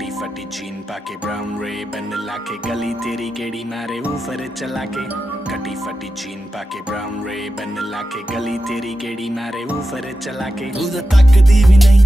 ਕਟੀ ਫਟੀ ਜੀਨ ਪਾ ਕੇ ਬ੍ਰਾਊਨ ਰੇ ਬਨ ਲਾ ਕੇ ਗਲੀ ਤੇਰੀ ਕਿਹੜੀ ਮਾਰੇ ਉਫਰ ਚਲਾ ਕੇ ਕਟੀ ਫਟੀ ਜੀਨ ਪਾ ਕੇ ਬ੍ਰਾਊਨ ਰੇ ਬਨ ਲਾ ਕੇ ਗਲੀ ਤੇਰੀ ਕਿਹੜੀ ਮਾਰੇ ਉਫਰ ਚਲਾ ਕੇ ਤੂੰ ਤਾਂ ਤੱਕਦੀ ਵੀ ਨਹੀਂ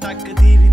ਤੱਕਦੀ ਵੀ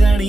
ਮਰ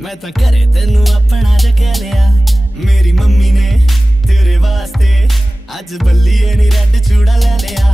ਮੈਂ ਤਾਂ ਘਰੇ ਤੈਨੂੰ ਆਪਣਾ ਜਗ੍ਹਾ ਲਿਆ। ਮੇਰੀ ਮੰਮੀ ਨੇ ਤੇਰੇ ਵਾਸਤੇ ਅੱਜ ਬੱਲੀਏ ਨੀ ਰੈੱਡ ਚੂੜਾ ਲੈ ਲਿਆ।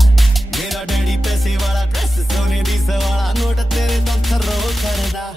ਮੇਰਾ ਡੈਡੀ ਪੈਸੇ ਵਾਲਾ ਡਰੈਸ ਸੋਨੇ ਦੀ ਸਵਾਲਾ ਨੋਟ ਤੇਰੇ ਤੋਂ ਥਰੋ ਕਰਦਾ।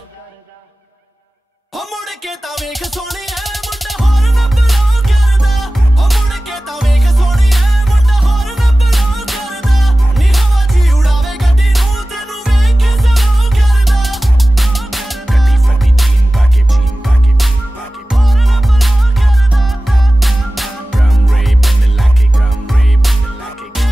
ਹੋ ਮੁੜ ਕੇ ਤਾਂ ਵੇਖ ਸੋਹਣੀਏ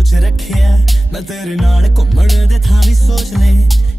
ਸੋਚ ਰੱਖਿਆ। ਮੈਂ ਤੇਰੇ ਨਾਲ ਘੁੰਮਣ ਦੇ ਥਾਂ ਵੀ ਸੋਚ ਲੈ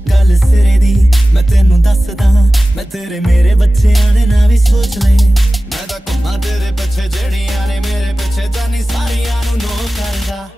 ਗੱਲ ਸਿਰੇ ਦੀ ਮੈਂ ਤੈਨੂੰ ਦੱਸਦਾ। ਮੈਂ ਤੇਰੇ ਮੇਰੇ ਬੱਚਿਆਂ ਦੇ ਨਾਂ ਵੀ ਸੋਚ ਲੈ ਮੈਂ ਤਾਂ ਘੁੰਮਾਂ ਤੇਰੇ ਪਿੱਛੇ, ਜਿਹੜੀਆਂ ਨੇ ਮੇਰੇ ਪਿੱਛੇ ਜਾਨੀ ਸਾਰੀਆਂ ਨੂੰ ਨੋ ਕਰਦਾ।